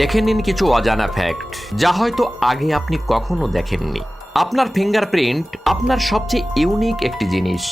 দেখে নিন কিছু অজানা ফ্যাক্ট যা হয়তো আগে আপনি কখনো দেখেননি। আপনার ফিঙ্গারপ্রিন্ট আপনার সবচেয়ে ইউনিক একটি জিনিস,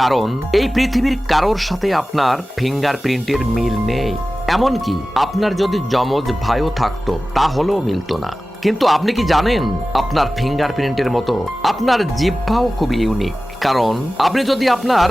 কারণ এই পৃথিবীর কারোর সাথে আপনার ফিঙ্গারপ্রিন্টের মিল নেই। এমনকি আপনার যদি যমজ ভাইও থাকতো তাহলেও মিলতো না। কিন্তু আপনি কি জানেন আপনার ফিঙ্গারপ্রিন্টের মতো? আপনার জিহ্বাও খুব ইউনিক কারণ আপনি যদি আপনার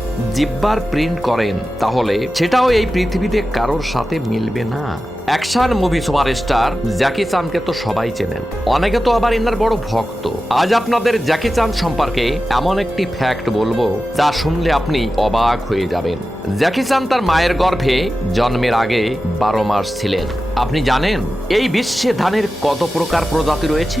জিব্বার প্রিন্ট করেন, তাহলে সেটাও এই পৃথিবীতে কারোর সাথে মিলবে না। অ্যাকশন মুভি সুপারস্টার জ্যাকি চানকে তো সবাই চেনেন। অনেকে তো আবার এনার বড় ভক্ত। আজ আপনাদের জ্যাকি চান সম্পর্কে এমন একটি ফ্যাক্ট বলব, যা শুনলে আপনি অবাক হয়ে যাবেন। জ্যাকি চান তার মায়ের গর্ভে জন্মের আগে বারো মাস ছিলেন। আপনি জানেন, এই বিশ্বে ধানের কত প্রকার প্রজাতি রয়েছে?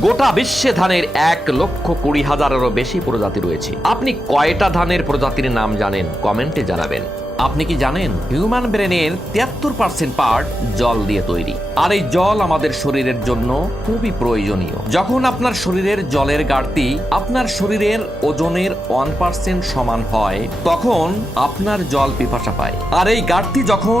গোটা বিশ্বে ধানের এক লক্ষ কুড়ি হাজারেরও বেশি প্রজাতি রয়েছে। আপনি কয়টা ধানের প্রজাতির নাম জানেন? কমেন্টে জানাবেন। আপনি কি জানেন হিউম্যান ব্রেনের তিয়াত্তর পার্সেন্ট পার্ট জল দিয়ে তৈরি। আর এই জল আমাদের শরীরের জন্য খুবই প্রয়োজনীয়। যখন আপনার শরীরের জলের ঘাটতি আপনার শরীরের ওজনের ওয়ান পার্সেন্ট সমান হয়, তখন আপনার জল পিপাসা পায়। আর এই ঘাটতি যখন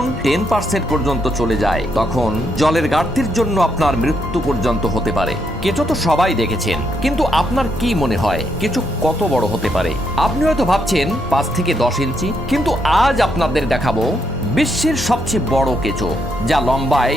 টেন পার্সেন্ট পর্যন্ত চলে যায়, তখন জলের ঘাটতির জন্য আপনার মৃত্যু পর্যন্ত হতে পারে। কেঁচো তো সবাই দেখেছেন, কিন্তু আপনার কি মনে হয় কিছু কত বড় হতে পারে? আপনি হয়তো ভাবছেন, পাঁচ থেকে দশ ইঞ্চি, কিন্তু আজ আপনাদের দেখাবো বিশ্বের সবচেয়ে বড় কেঁচো, যা লম্বায়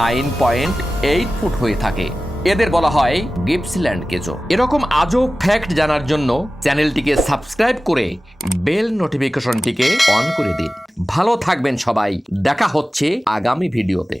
নাইন পয়েন্ট এইট ফুট হয়ে থাকে। এদের বলা হয় গিপসল্যান্ড কেঁচো। এরকম আজও ফ্যাক্ট জানার জন্য চ্যানেলটিকে সাবস্ক্রাইব করে বেল নোটিফিকেশনটিকে অন করে দিন। ভালো থাকবেন সবাই। দেখা হচ্ছে আগামী ভিডিওতে